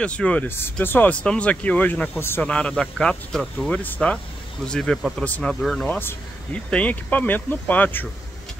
Dia, senhores. Pessoal, estamos aqui hoje na concessionária da Cato Tratores, tá? Inclusive é patrocinador nosso e tem equipamento no pátio.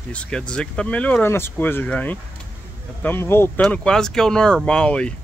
Isso quer dizer que tá melhorando as coisas já, hein? Estamos voltando quase que ao normal aí.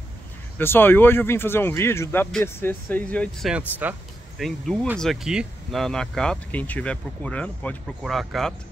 Pessoal, e hoje eu vim fazer um vídeo da BC 6800, tá? Tem duas aqui na, na Cato, quem estiver procurando pode procurar a Cato.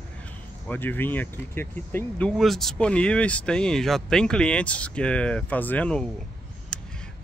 Pode vir aqui, que aqui tem duas disponíveis, tem, já tem clientes que é fazendo,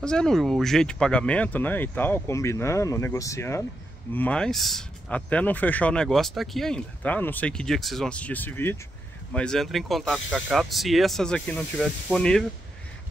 fazendo o jeito de pagamento, né, e tal, combinando, negociando, mas até não fechar o negócio tá aqui ainda, tá? Não sei que dia que vocês vão assistir esse vídeo, mas entre em contato com a Cato, se essas aqui não tiver disponível,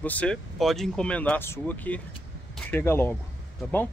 você pode encomendar a sua que chega logo, tá bom?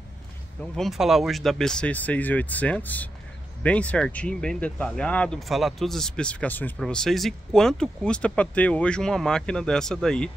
Então vamos falar hoje da BC 6800, bem certinho, bem detalhado, falar todas as especificações para vocês e quanto custa para ter hoje uma máquina dessa daí,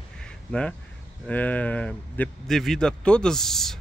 né? É, de, devido a todas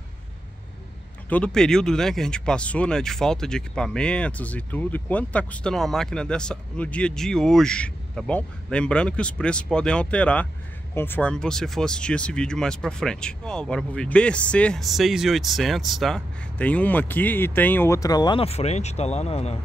todo o período né, que a gente passou né, de falta de equipamentos e tudo, e quanto está custando uma máquina dessa no dia de hoje, tá bom? Lembrando que os preços podem alterar conforme você for assistir esse vídeo mais pra frente. Oh, Bora pro vídeo. BC 6800, tá? Tem uma aqui e tem outra lá na frente, tá lá na, na,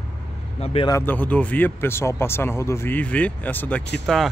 na beirada da rodovia, pro pessoal passar na rodovia e ver. Essa daqui tá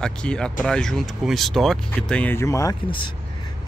aqui atrás junto com o estoque que tem aí de máquinas.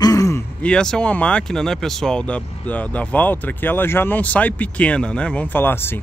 E essa é uma máquina, né, pessoal, da, da, da Valtra, que ela já não sai pequena, né? Vamos falar assim.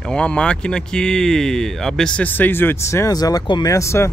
É uma máquina que a BC 6800 ela começa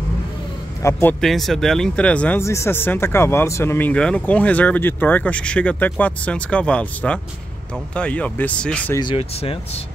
a potência dela em 360 cavalos, se eu não me engano, com reserva de torque, acho que chega até 400 cavalos, tá? Então tá aí, ó, BC 6800.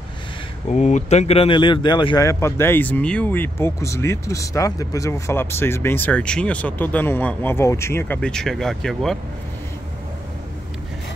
O tanque graneleiro dela já é para 10 mil e poucos litros, tá? Depois eu vou falar para vocês bem certinho, eu só tô dando uma, uma voltinha, acabei de chegar aqui agora.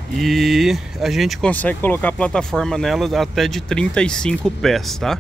E a gente consegue colocar a plataforma nela até de 35 pés, tá?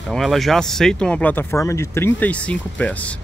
Então ela já aceita uma plataforma de 35 pés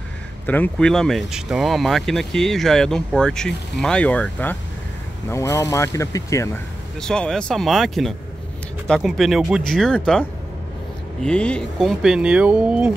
tranquilamente. Então é uma máquina que já é de um porte maior, tá? Não é uma máquina pequena. Pessoal, essa máquina tá com pneu Goodyear, tá? E com pneu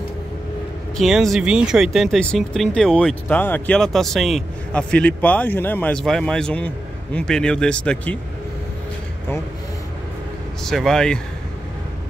520, 85, 38, tá? Aqui ela tá sem a filipagem, né? Mas vai mais um, um pneu desse daqui. Então, você vai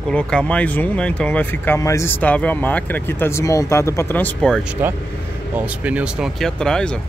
colocar mais um, né? Então vai ficar mais estável a máquina. Aqui tá desmontada para transporte, tá? Ó, os pneus estão aqui atrás, ó.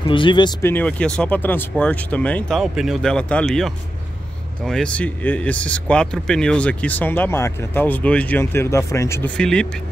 Inclusive esse pneu aqui é só para transporte também, tá? O pneu dela tá ali, ó. Então esse, esses quatro pneus aqui são da máquina, tá? Os dois dianteiros da frente do Felipe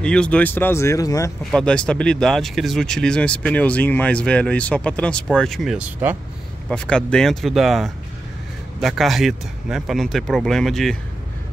e os dois traseiros, né? Para dar estabilidade, que eles utilizam esse pneuzinho mais velho aí só para transporte mesmo, tá? Para ficar dentro da, da carreta, né? Para não ter problema de,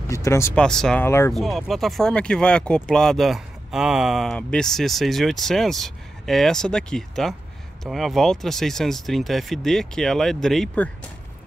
de transpassar a largura. Só, a plataforma que vai acoplada a BC 6800 é essa daqui, tá? Então é a Valtra 630 FD, que ela é Draper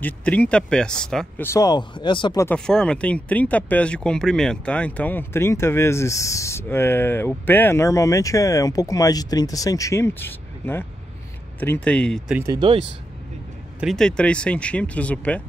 de 30 pés, tá? Pessoal, essa plataforma tem 30 pés de comprimento, tá? Então 30 vezes é, o pé normalmente é um pouco mais de 30 centímetros, né? 30 e 32? 33 centímetros o pé.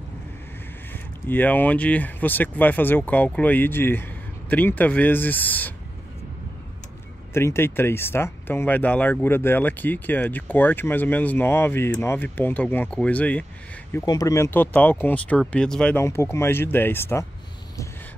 E é onde você vai fazer o cálculo aí de 30 vezes 33, tá? Então vai dar a largura dela aqui, que é de corte mais ou menos 9, 9 ponto alguma coisa aí. E o comprimento total com os torpedos vai dar um pouco mais de 10, tá?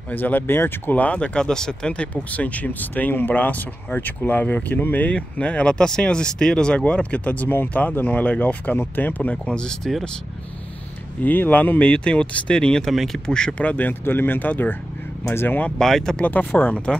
Mas ela é bem articulada, cada 70 e poucos centímetros tem um braço articulável aqui no meio, né? Ela tá sem as esteiras agora, porque tá desmontada, não é legal ficar no tempo, né, com as esteiras. E lá no meio tem outra esteirinha também que puxa para dentro do alimentador. Mas é uma baita plataforma, tá?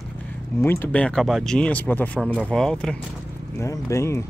Muito bem acabadinhas as plataformas da Valtra, né? Bem,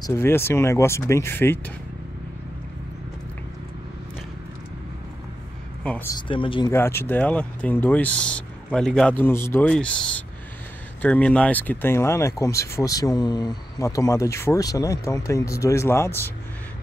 você vê assim um negócio bem feito. Ó, o sistema de engate dela tem dois, vai ligado nos dois terminais que tem lá, né? Como se fosse um, uma tomada de força, né? Então tem dos dois lados.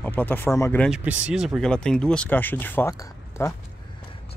Uma plataforma grande precisa porque ela tem duas caixas de faca, tá?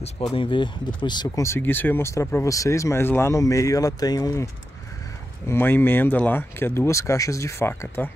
Vocês podem ver, depois se eu conseguisse eu ia mostrar para vocês, mas lá no meio ela tem um, uma emenda lá, que é duas caixas de faca, tá?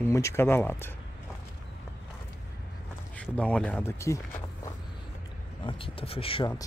Uma de cada lado. Deixa eu dar uma olhada aqui. Aqui tá fechado.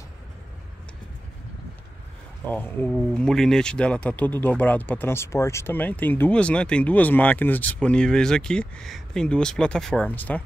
Ó, o mulinete dela tá todo dobrado para transporte também. Tem duas, né? Tem duas máquinas disponíveis aqui. Tem duas plataformas, tá?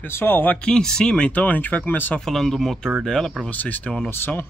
Pessoal, aqui em cima, então, a gente vai começar falando do motor dela, para vocês terem uma noção.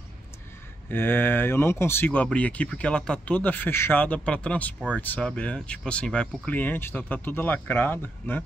É, eu não consigo abrir aqui porque ela tá toda fechada para transporte, sabe? É, tipo assim, vai pro cliente, tá, tá toda lacrada, né?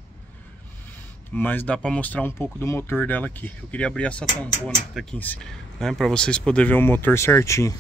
Mas dá para mostrar um pouco do motor dela aqui. Eu queria abrir essa tampona que tá aqui em cima, né? Para vocês poderem ver o motor certinho.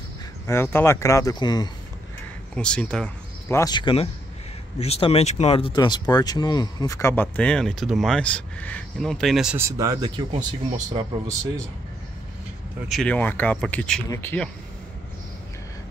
Ela tá lacrada com, com cinta plástica, né? Justamente na hora do transporte não, não ficar batendo e tudo mais. E não tem necessidade, daqui eu consigo mostrar para vocês. Então eu tirei uma capa que tinha aqui, ó.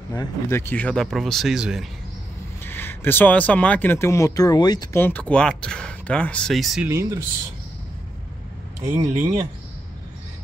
Né? E daqui já dá para vocês verem. Pessoal, essa máquina tem um motor 8.4, tá? 6 cilindros em linha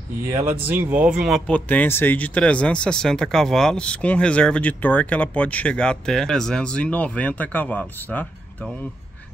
e ela desenvolve uma potência aí de 360 cavalos. Com reserva de torque ela pode chegar até 390 cavalos tá? Então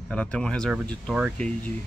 ela tem uma reserva de torque aí de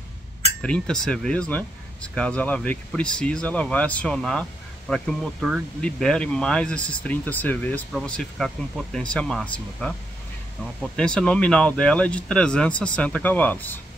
30 CVs né? Se caso ela vê que precisa ela vai acionar para que o motor libere mais esses 30 CVs para você ficar com potência máxima tá? Então a potência nominal dela é de 360 cavalos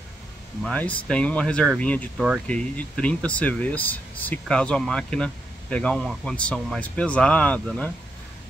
mas tem uma reservinha de torque aí de 30 CVs se caso a máquina pegar uma condição mais pesada, né?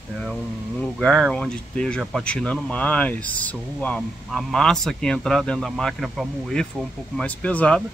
É um lugar onde esteja patinando mais, ou a, a massa que entrar dentro da máquina para moer for um pouco mais pesada,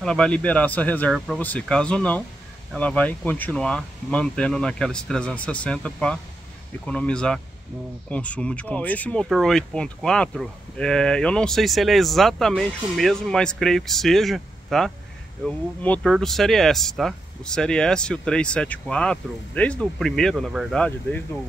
ela vai liberar essa reserva para você. Caso não, ela vai continuar mantendo naquelas 360 para economizar o consumo de combustível. Bom, esse motor 8.4, é, eu não sei se ele é exatamente o mesmo, mas creio que seja, tá? É o motor do Série S, tá? O Série S e o 374, desde o primeiro, na verdade, desde o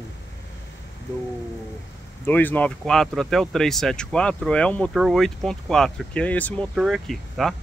do 294 até o 374 é um motor 8.4, que é esse motor aqui, tá?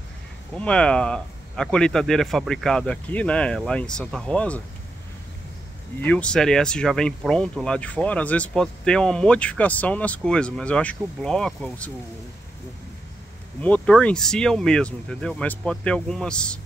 Como a, a colheitadeira é fabricada aqui, né, lá em Santa Rosa, e o Série S já vem pronto lá de fora, às vezes pode ter uma modificação nas coisas, mas eu acho que o bloco, o, o, o motor em si é o mesmo, entendeu? Mas pode ter algumas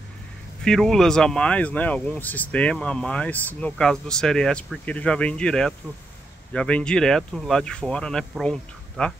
firulas a mais, né? Algum sistema a mais, no caso do Série S, porque ele já vem direto, já vem direto lá de fora, né? Pronto, tá?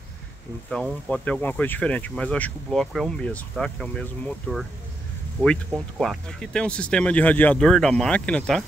Então pode ter alguma coisa diferente, mas eu acho que o bloco é o mesmo, tá? Que é o mesmo motor 8.4. Aqui tem um sistema de radiador da máquina, tá?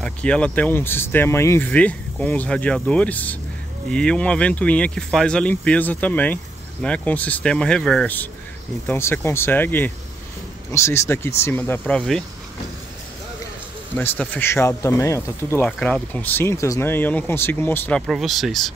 Aqui ela tem um sistema em V com os radiadores e uma ventoinha que faz a limpeza também, né, com o sistema reverso. Então você consegue, não sei se daqui de cima dá pra ver, mas está fechado também, ó, tá tudo lacrado com cintas, né, e eu não consigo mostrar para vocês.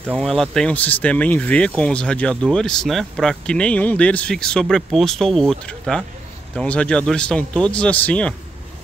Então ela tem um sistema em V com os radiadores, né, para que nenhum deles fique sobreposto ao outro, tá? Então os radiadores estão todos assim, ó,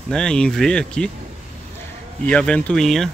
né, em V aqui, e a ventoinha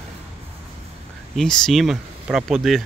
em cima para poder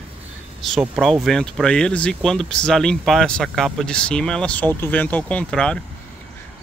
soprar o vento para eles. E quando precisar limpar essa capa de cima ela solta o vento ao contrário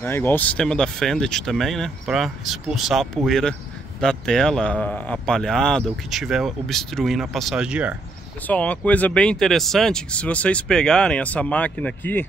né? igual o sistema da Fendet também né? Para expulsar a poeira da tela a palhada o que tiver obstruindo a passagem de ar. Pessoal uma coisa bem interessante que se vocês pegarem essa máquina aqui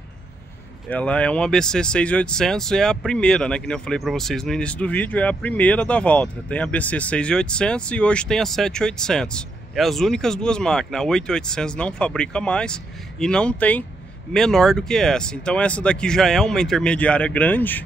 ela é uma ABC 6800 é a primeira, né? Que nem eu falei para vocês no início do vídeo, é a primeira da Valtra. Tem a BC 6800 e hoje tem a 7800. É as únicas duas máquinas. A 8800 não fabrica mais e não tem menor do que essa. Então essa daqui já é uma intermediária grande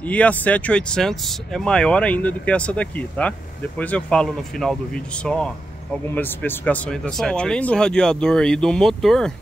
e a 7800 é maior ainda do que essa daqui, tá? Depois eu falo no final do vídeo só algumas especificações da Pessoal, 7800. Além do radiador e do motor,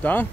tá?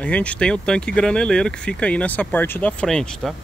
A gente tem o tanque graneleiro que fica aí nessa parte da frente, tá?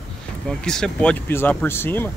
Então aqui você pode pisar por cima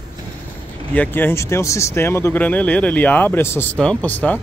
e aqui a gente tem o sistema do graneleiro, ele abre essas tampas, tá?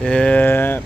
É...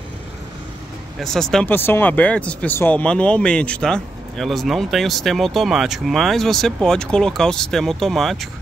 Essas tampas são abertas, pessoal, manualmente, tá? Elas não têm o sistema automático, mas você pode colocar o sistema automático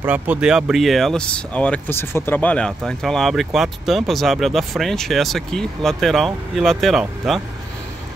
para poder abrir elas a hora que você for trabalhar, tá? Então ela abre quatro tampas, abre a da frente, essa aqui, lateral e lateral, tá?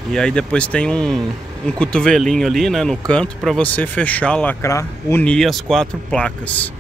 E aí depois tem um, um cotovelinho ali né, no canto para você fechar, lacrar, unir as quatro placas.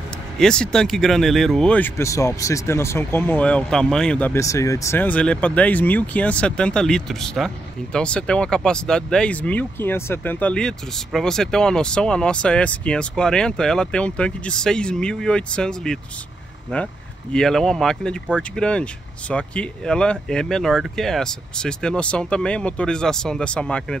Esse tanque graneleiro hoje, pessoal, para vocês terem noção como é o tamanho da BCI 800, ele é para 10.570 litros, tá? Então você tem uma capacidade de 10.570 litros. Para você ter uma noção, a nossa S540, ela tem um tanque de 6.800 litros, né? E ela é uma máquina de porte grande, só que ela é menor do que essa. Para vocês terem noção também, a motorização dessa máquina é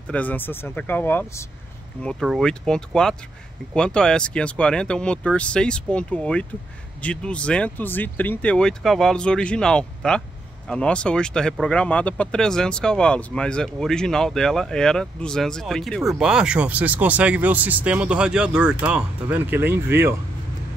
360 cavalos, um motor 8.4, enquanto a S540 é um motor 6.8 de 238 cavalos original, tá? A nossa hoje está reprogramada para 300 cavalos, mas o original dela era 238. Aqui por baixo, ó, vocês conseguem ver o sistema do radiador, tá? Ó, tá vendo que ele é em V, ó,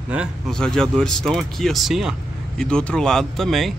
né? Os radiadores estão aqui assim, ó e do outro lado também.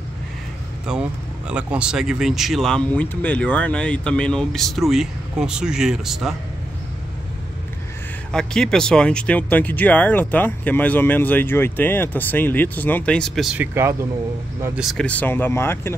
Então ela consegue ventilar muito melhor, né? E também não obstruir com sujeiras, tá? Aqui, pessoal, a gente tem o tanque de Arla, tá? Que é mais ou menos aí de 80, 100 litros. Não tem especificado no, na descrição da máquina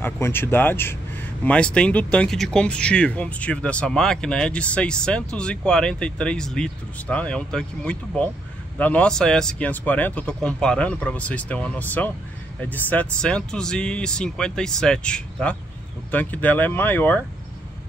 a quantidade. Mas tem do tanque de combustível. O combustível dessa máquina é de 643 litros, tá? É um tanque muito bom. Da nossa S540, eu estou comparando para vocês terem uma noção, é de 757, tá? O tanque dela é maior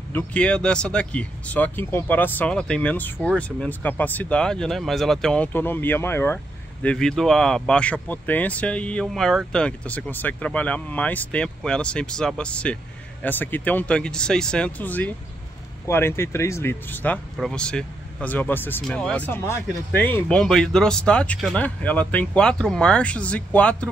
do que a dessa daqui. Só que em comparação ela tem menos força, menos capacidade, né? Mas ela tem uma autonomia maior devido à baixa potência e o maior tanque. Então você consegue trabalhar mais tempo com ela sem precisar abastecer. Essa aqui tem um tanque de 643 litros, tá? Para você fazer o abastecimento. Oh, essa máquina tem bomba hidrostática, né? Ela tem quatro marchas e quatro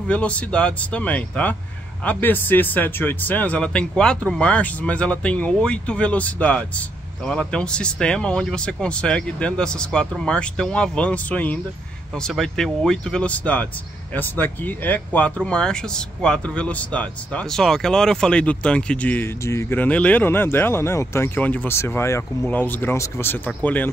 velocidades também, tá? A BC 7800 ela tem quatro marchas, mas ela tem oito velocidades. Então ela tem um sistema onde você consegue dentro dessas quatro marchas ter um avanço ainda. Então você vai ter oito velocidades. Essa daqui é quatro marchas, quatro velocidades, tá? Pessoal, aquela hora eu falei do tanque de, de graneleiro, né, dela, né? O tanque onde você vai acumular os grãos que você está colhendo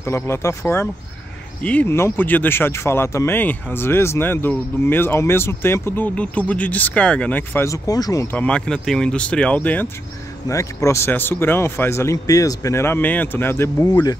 pela plataforma. E não podia deixar de falar também, às vezes, né, do, do mes ao mesmo tempo do, do tubo de descarga, né, que faz o conjunto. A máquina tem um industrial dentro, né, que processa o grão, faz a limpeza, peneiramento, né, a debulha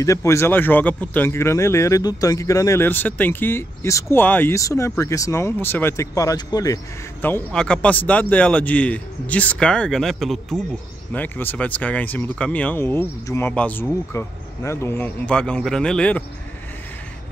e depois ela joga para o tanque graneleiro e do tanque graneleiro você tem que escoar isso, né? Porque senão você vai ter que parar de colher. Então a capacidade dela de descarga, né? Pelo tubo, né? Que você vai descargar em cima do caminhão ou de uma bazuca, né? De um, um vagão graneleiro.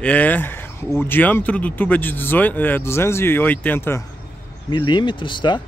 É o diâmetro do tubo é de 18, é, 280 milímetros, tá?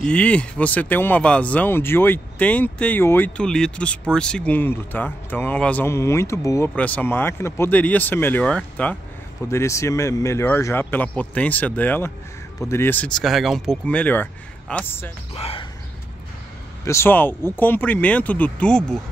E você tem uma vazão de 88 litros por segundo, tá? Então é uma vazão muito boa para essa máquina, poderia ser melhor, tá? Poderia ser me melhor já pela potência dela, poderia se descarregar um pouco melhor. Pessoal, o comprimento do tubo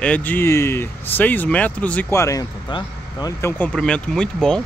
é de 6 metros e 40, tá? Então ele tem um comprimento muito bom,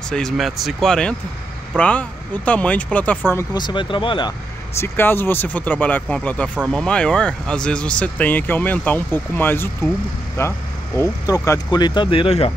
6 metros e 40 para o tamanho de plataforma que você vai trabalhar. Se caso você for trabalhar com uma plataforma maior, às vezes você tenha que aumentar um pouco mais o tubo, tá? Ou trocar de colheitadeira já.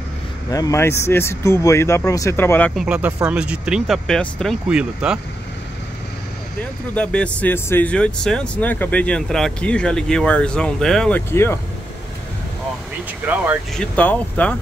Né? Mas esse tubo aí dá para você trabalhar com plataformas de 30 pés tranquilo, tá? Dentro da BC 6800, né? Acabei de entrar aqui, já liguei o arzão dela aqui, ó. Ó, 20 graus, ar digital, tá?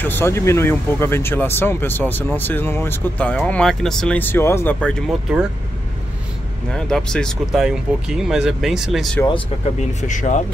Deixa eu só diminuir um pouco a ventilação, pessoal, senão vocês não vão escutar. É uma máquina silenciosa da parte de motor, né? Dá para vocês escutar aí um pouquinho, mas é bem silenciosa com a cabine fechada.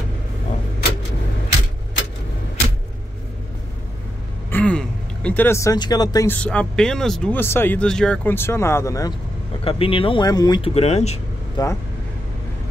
O interessante é que ela tem apenas duas saídas de ar condicionado, né? A cabine não é muito grande, tá?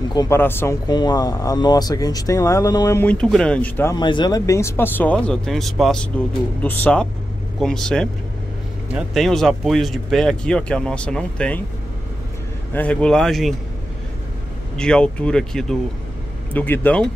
Em comparação com a, a, nossa que a gente tem lá, ela não é muito grande, tá? Mas ela é bem espaçosa, tem o espaço do, do, do sapo, como sempre. Né? Tem os apoios de pé aqui, ó, que a nossa não tem. Né? Regulagem de altura aqui do, do guidão.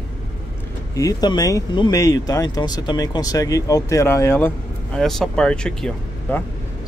E também no meio, tá? Então você também consegue alterar ela a essa parte aqui, ó, tá?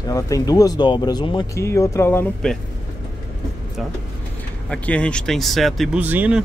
Ela tem duas dobras, uma aqui e outra lá no pé, tá? Aqui a gente tem seta e buzina.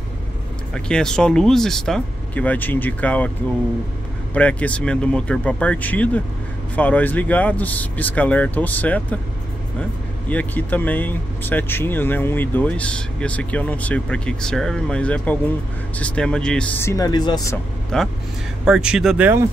Aqui é só luzes, tá? Que vai te indicar o pré-aquecimento do motor para partida. Faróis ligados, pisca-alerta ou seta. Né? E aqui também setinhas, né? 1 e 2. E esse aqui eu não sei para que, que serve, mas é para algum sistema de sinalização, tá? Partida dela,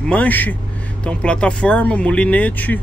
manche, então plataforma, mulinete,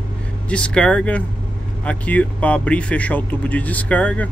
descarga, aqui para abrir e fechar o tubo de descarga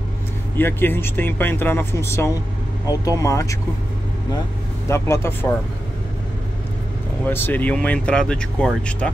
e aqui a gente tem para entrar na função automático né, da plataforma. Então seria uma entrada de corte, tá?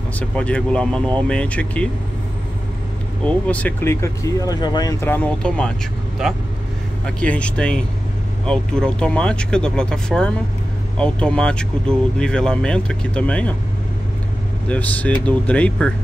Então você pode regular manualmente aqui ou você clica aqui ela já vai entrar no automático, tá? Aqui a gente tem a altura automática da plataforma, automático do nivelamento aqui também, ó. Deve ser do Draper,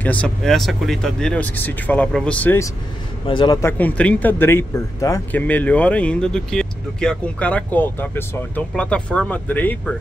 que essa essa colheitadeira eu esqueci de falar para vocês, mas ela tá com 30 Draper, tá? Que é melhor ainda do que do que a com caracol, tá, pessoal? Então plataforma Draper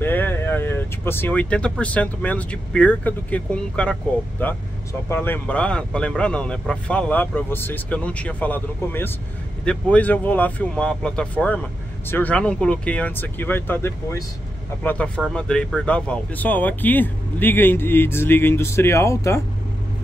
é, é, é tipo assim 80% menos de perca do que com um caracol, tá? Só para lembrar, para lembrar não, né? Para falar para vocês que eu não tinha falado no começo. E depois eu vou lá filmar a plataforma. Se eu já não coloquei antes aqui, vai estar tá depois a plataforma Draper da Val. Pessoal, aqui liga e desliga industrial, tá?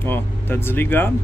Ó, tá desligado.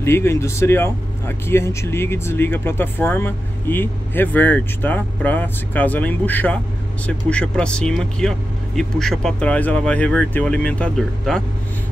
Liga industrial. Aqui a gente liga e desliga a plataforma e reverte, tá? Para se caso ela embuchar, você puxa para cima aqui, ó, e puxa para trás, ela vai reverter o alimentador, tá?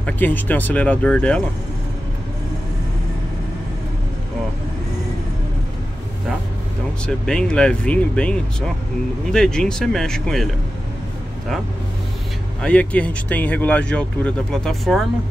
Aqui a gente tem o acelerador dela. Ó. Tá? Então você é bem levinho, bem só um dedinho você mexe com ele, ó. tá? Aí aqui a gente tem regulagem de altura da plataforma.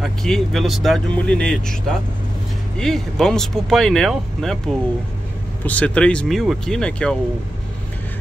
Aqui velocidade do molinete, tá? E vamos pro painel, né, pro, pro C3000 aqui, né, que é o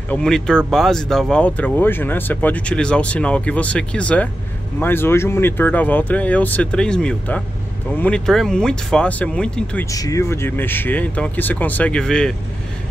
é o monitor base da Valtra hoje, né? Você pode utilizar o sinal que você quiser mas hoje o monitor da Valtra é o C3000, tá? Então o monitor é muito fácil, é muito intuitivo de mexer, então aqui você consegue ver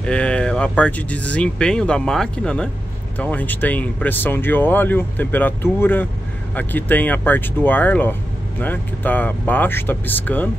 é, a parte de desempenho da máquina, né? Então a gente tem pressão de óleo, temperatura, aqui tem a parte do ar, ó, né? Que tá baixo, tá piscando,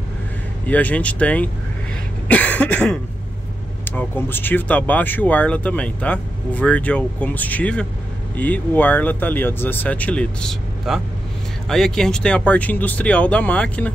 e a gente tem ó, o combustível tá baixo e o Arla também, tá? O verde é o combustível e o Arla tá ali, ó, 17 litros tá? Aí aqui a gente tem a parte industrial da máquina,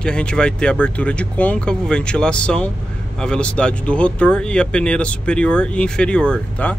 que a gente vai ter abertura de côncavo, ventilação, a velocidade do rotor e a peneira superior e inferior, tá?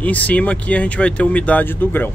Em cima aqui a gente vai ter umidade do grão.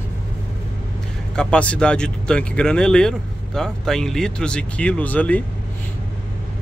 Capacidade do tanque graneleiro, tá? Tá em litros e quilos ali.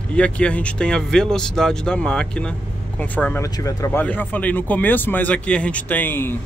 E aqui a gente tem a velocidade da máquina conforme ela estiver trabalhando. Eu já falei no começo, mas aqui a gente tem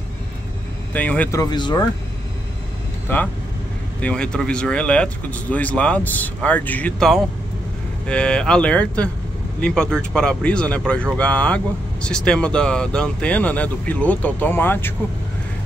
tem o retrovisor tá? Tem um retrovisor elétrico dos dois lados, ar digital, é, alerta, limpador de para-brisa, né, para jogar água, sistema da, da antena, né, do piloto automático.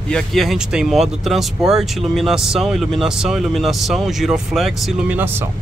E aqui a gente tem modo transporte, iluminação, iluminação, iluminação, giroflex, iluminação.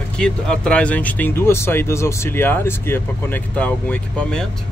Aqui atrás a gente tem duas saídas auxiliares, que é para conectar algum equipamento.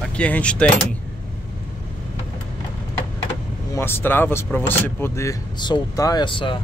Aqui a gente tem umas travas para você poder soltar essa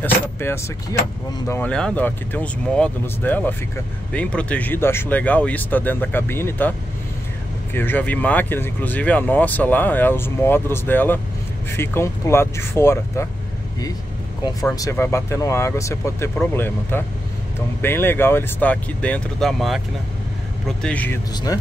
essa peça aqui, ó. Vamos dar uma olhada, ó. Aqui tem os módulos dela, fica bem protegida. Acho legal isso, tá dentro da cabine, tá? Eu já vi máquinas, inclusive a nossa lá, é, os módulos dela ficam pro lado de fora, tá? E conforme você vai batendo água, você pode ter problema, tá? Então, bem legal ele estar aqui dentro da máquina, protegidos, né?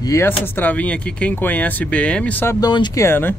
E essas travinhas aqui, quem conhece BM sabe de onde que é, né?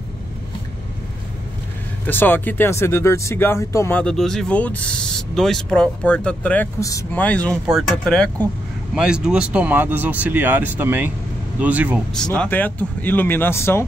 Pessoal, aqui tem acendedor de cigarro e tomada 12 volts, dois porta-trecos, mais um porta-treco, mais duas tomadas auxiliares também, 12 volts. Tá? No teto, iluminação,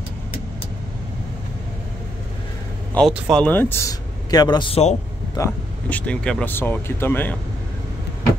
alto-falantes, quebra-sol, tá? A gente tem um quebra-sol aqui também, ó.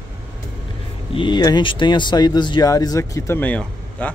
E a gente tem as saídas de ares aqui também, ó tá?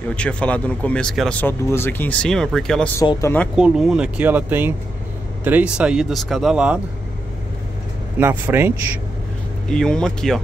Eu tinha falado no começo que era só duas aqui em cima, porque ela solta na coluna aqui, ela tem três saídas cada lado, na frente e uma aqui, ó,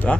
tá?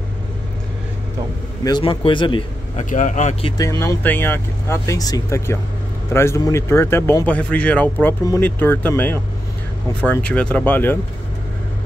Mesma coisa ali. Aqui, aqui tem, não tem, aqui, ah, tem sim, tá aqui, ó. Atrás do monitor, até bom para refrigerar o próprio monitor também, ó, conforme estiver trabalhando.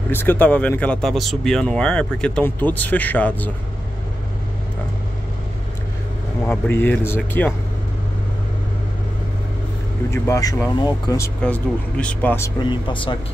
Por isso que eu tava vendo que ela tava subindo o ar, porque estão todos fechados, ó. Vamos abrir eles aqui, ó. E o de baixo lá eu não alcanço por causa do, do espaço para mim passar aqui.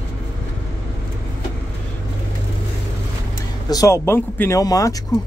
Pessoal, banco pneumático,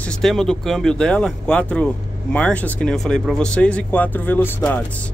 sistema do câmbio dela, quatro marchas, que nem eu falei para vocês, e quatro velocidades.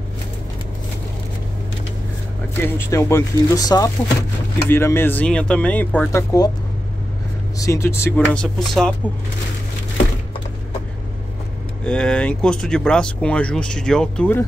Aqui a gente tem o banquinho do sapo, que vira mesinha também, porta-copo. Cinto de segurança para o sapo. É, encosto de braço com ajuste de altura.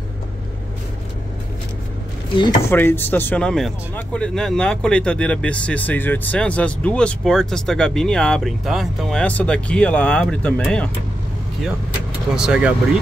E freio de estacionamento. Na, cole... Né, na colheitadeira BC 6800, as duas portas da gabine abrem, tá? Então essa daqui ela abre também, ó. Aqui, ó. Consegue abrir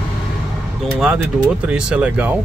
de um lado e do outro, isso é legal.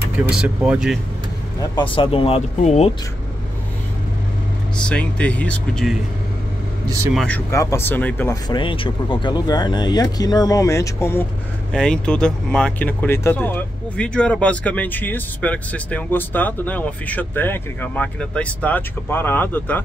Porque você pode né, passar de um lado para o outro sem ter risco de, de se machucar passando aí pela frente ou por qualquer lugar, né? E aqui normalmente como é em toda máquina colheitadeira. Pessoal, o vídeo era basicamente isso, espero que vocês tenham gostado, né? Uma ficha técnica, a máquina está estática, parada, tá?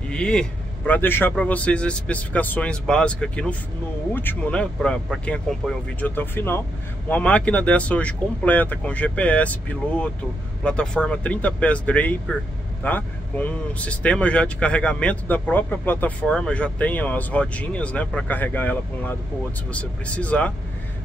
E para deixar para vocês as especificações básicas aqui no, no último, né, para quem acompanha o vídeo até o final, uma máquina dessa hoje completa, com GPS, piloto, plataforma 30 pés Draper, tá? Com um sistema já de carregamento da própria plataforma, já tem ó, as rodinhas, né, para carregar ela para um lado para o outro se você precisar.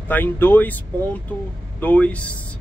Tá em 2.2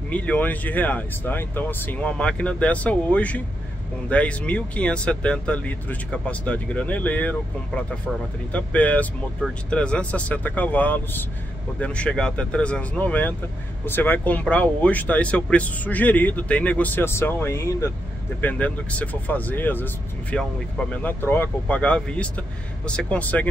milhões de reais, tá? Então assim, uma máquina dessa hoje com 10.570 litros de capacidade de graneleiro, com plataforma 30 pés, motor de 360 cavalos, podendo chegar até 390. Você vai comprar hoje, tá? Esse é o preço sugerido, tem negociação ainda, dependendo do que você for fazer, às vezes enfiar um equipamento na troca ou pagar à vista, você consegue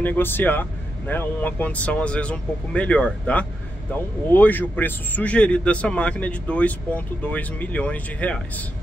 negociar, né, uma condição às vezes um pouco melhor, tá? Então, hoje o preço sugerido dessa máquina é de 2.2 milhões de reais.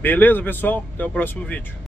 Beleza, pessoal? Até o próximo vídeo.